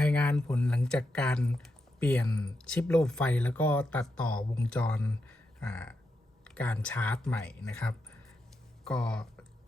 รายงานผลหลังจากการเปลี่ยนชิประบบไฟ แล้วก็ตัดต่อวงจรการชาร์จใหม่นะครับ ก็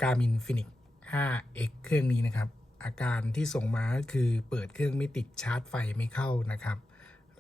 Garmin Fenix 5X เครื่องนี้นะครับ อาการที่ส่งมาก็คือเปิดเครื่องไม่ติดชาร์จไฟไม่เข้านะครับ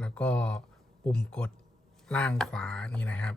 แล้วก็ปุ่มกดล่างขวานี่นะครับ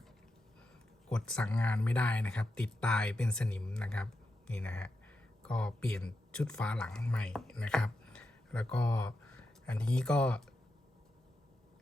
กดสั่งงานไม่ได้นะครับ ติดตายเป็นสนิมนะครับนี่นะฮะก็เปลี่ยนชุดฝาหลังใหม่นะครับ แล้วก็ อันนี้ก็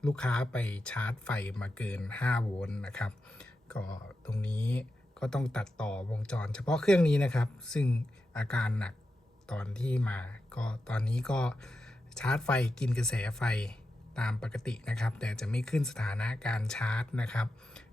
ลูกค้าไปชาร์จไฟมาเกิน 5 โวลต์นะครับ ก็ตรงนี้ก็ต้องตัดต่อวงจร เฉพาะเครื่องนี้นะครับ ซึ่งอาการหนักตอนที่มา ก็ตอนนี้ก็ชาร์จไฟกินกระแสไฟตามปกตินะครับ แต่จะไม่ขึ้นสถานะการชาร์จนะครับ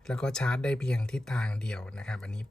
แล้วก็ชาร์จได้เพียงทิศทางเดียวนะครับ อันนี้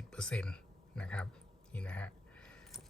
87%นะครับ นี่นะฮะ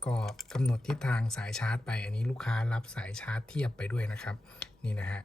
ก็กำหนดทิศทางสายชาร์จไป อันนี้ลูกค้ารับสายชาร์จเทียบไปด้วยนะครับ นี่นะฮะ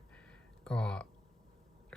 ก็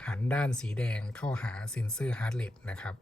หันด้านสีแดงเข้าหาเซ็นเซอร์ฮาร์ดเรทนะครับ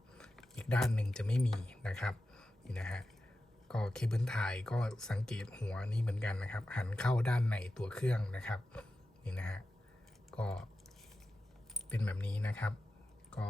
อีกด้านหนึ่งจะไม่มีนะครับ นี่นะฮะ ก็เคเบิลไทยก็สังเกตหัวนี่เหมือนกันนะครับ หันเข้าด้านในตัวเครื่องนะครับ นี่นะฮะ ก็เป็นแบบนี้นะครับ ก็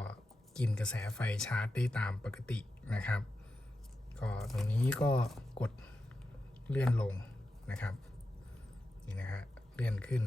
กินกระแสไฟชาร์จได้ตามปกตินะครับ ก็ตรงนี้ก็กด เลื่อนลงนะครับนี่นะฮะเลื่อนขึ้น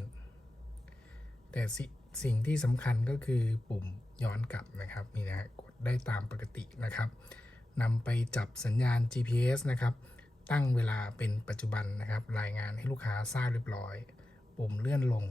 แต่สิสิ่งที่สำคัญก็คือปุ่มย้อนกลับนะครับนี่นะฮะกดได้ตามปกตินะครับนำไปจับสัญญาณ GPS นะครับ ตั้งเวลาเป็นปัจจุบันนะครับ รายงานให้ลูกค้าทราบเรียบร้อย ปุ่มเลื่อนลง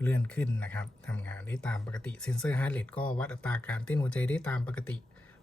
เลื่อนขึ้นนะครับทำงานได้ตามปกติเซ็นเซอร์ฮาร์ดเรทก็วัดอัตราการเต้นหัวใจได้ตามปกติ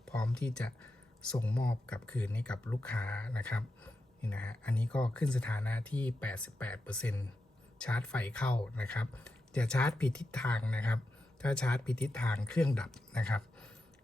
พร้อมที่จะส่งมอบกลับคืนให้กับลูกค้านะครับ นี่นะฮะอันนี้ก็ขึ้นสถานะที่ 88%ชาร์จไฟเข้านะครับอย่าชาร์จผิดทิศทางนะครับ ถ้าชาร์จผิดทิศทางเครื่องดับนะครับ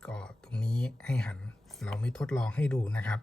ก็ตรงนี้ให้หันเราไม่ทดลองให้ดูนะครับ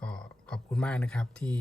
ก็ขอบคุณมากนะครับที่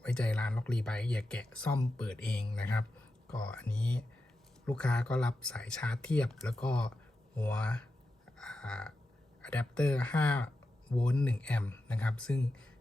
ไว้ใจร้านล็อกรีไบอย่าแกะซ่อมเปิดเองนะครับ ก็อันนี้ลูกค้าก็รับสายชาร์จเทียบ แล้วก็หัวอะแดปเตอร์5โวลต์1แอมป์นะครับ ซึ่ง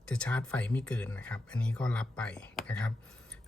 จะชาร์จไฟไม่เกินนะครับ อันนี้ก็รับไปนะครับ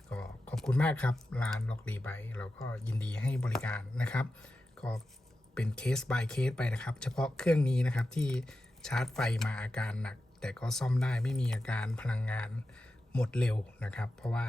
ก็ขอบคุณมากครับร้านล็อกรีไบเราก็ยินดีให้บริการนะครับ ก็เป็นเคส by เคสไปนะครับ เฉพาะเครื่องนี้นะครับที่ชาร์จไฟมาอาการหนัก แต่ก็ซ่อมได้ไม่มีอาการพลังงานหมดเร็วนะครับ เพราะว่า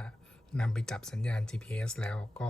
นำไปจับสัญญาณ GPS แล้วก็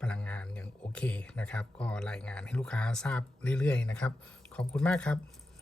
พลังงานยังโอเคนะครับ ก็รายงานให้ลูกค้าทราบเรื่อยๆนะครับ ขอบคุณมากครับ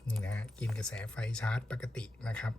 นี่นะฮะกินกระแสไฟชาร์จปกตินะครับ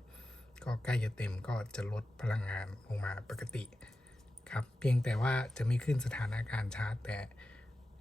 ก็ใกล้จะเต็มก็จะลดพลังงานลงมาปกติครับเพียงแต่ว่าจะไม่ขึ้นสถานาการชาร์จ แต่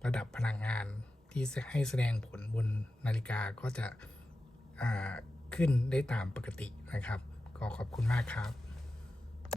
ระดับพลังงานที่ให้แสดงผลบนนาฬิกาก็จะขึ้นได้ตามปกตินะครับ ก็ขอบคุณมากครับ